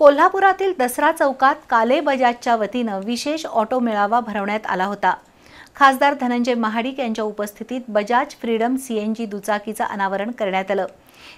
कोल्हापुरातील दसरा चौकात काले बजाजच्या वतीनं विशेष ऑटो मेळावा भरवण्यात आला होता. खासदार धनंजय महाडिक यांच्या उपस्थितीत बजाज फ्रीडम सीएनजी दुचाकीचं अनावरण करण्यात आलं.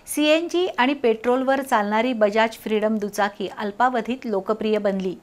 सीएनजी आणि पेट्रोलवर चालणारी बजाज फ्रीडम दुचाकी अल्पावधीत लोकप्रिय बनली.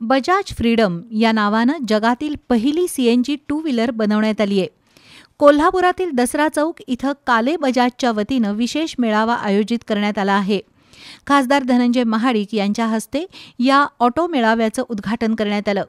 बजाज फ्रीडम या नावानं जगातील पहिली सीएनजी टू व्हीलर बनवण्यात आली आहे कोल्हापुरातील दसरा चौक इथं काले बजाजच्या वतीनं विशेष मेळावा आयोजित करण्यात आला आहे. खासदार धनंजय महाडिक यांच्या हस्ते या ऑटो मेळाव्याचं उद्घाटन करण्यात आलं.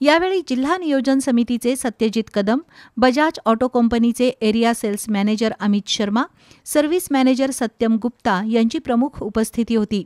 यावेळी जिल्हा नियोजन समितीचे सत्यजित कदम बजाज ऑटो कंपनीचे area sales manager Amit Sharma service manager Satyam Gupta यांची प्रमुख उपस्थिती होती.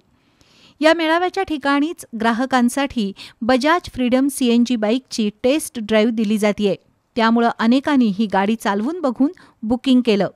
या मेळाव्याच्या ठिकाणीच ग्राहकांसाठी बजाज फ्रीडम सीएनजी बाईकची टेस्ट ड्राईव्ह दिली जाते त्यामुळं अनेकांनी ही गाडी चालवून बघून बुकिंग केलं.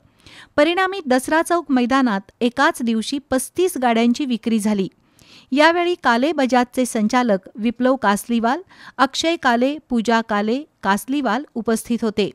परिणामी दसरा चौक मैदानात एकाच दिवशी पस्तीस गाड्यांची विक्री झाली. यावेळी काले बजाजचे संचालक विप्लव कासलीवाल अक्षय काले पूजा काले कासलीवाल उपस्थित होते.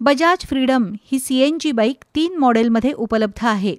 बजाज फ्रीडम ही सीएनजी बाईक तीन मॉडेलमध्ये उपलब्ध आहे.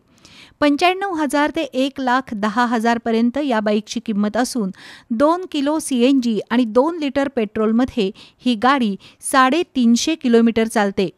पंच्याण्णव हजार ते एक लाख दहा हजारपर्यंत या बाईकची किंमत असून दोन किलो सी एन जी आणि दोन लिटर पेट्रोलमध्ये ही गाडी साडेतीनशे किलोमीटर चालते.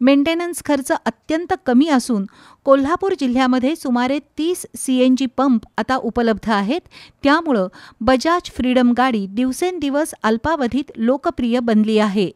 मेंटेनन्स खर्च अत्यंत कमी असून कोल्हापूर जिल्ह्यामध्ये सुमारे तीस सी एन जी पंप आता उपलब्ध आहेत. त्यामुळं बजाज फ्रीडम गाडी दिवसेंदिवस अल्पावधीत लोकप्रिय बनली आहे.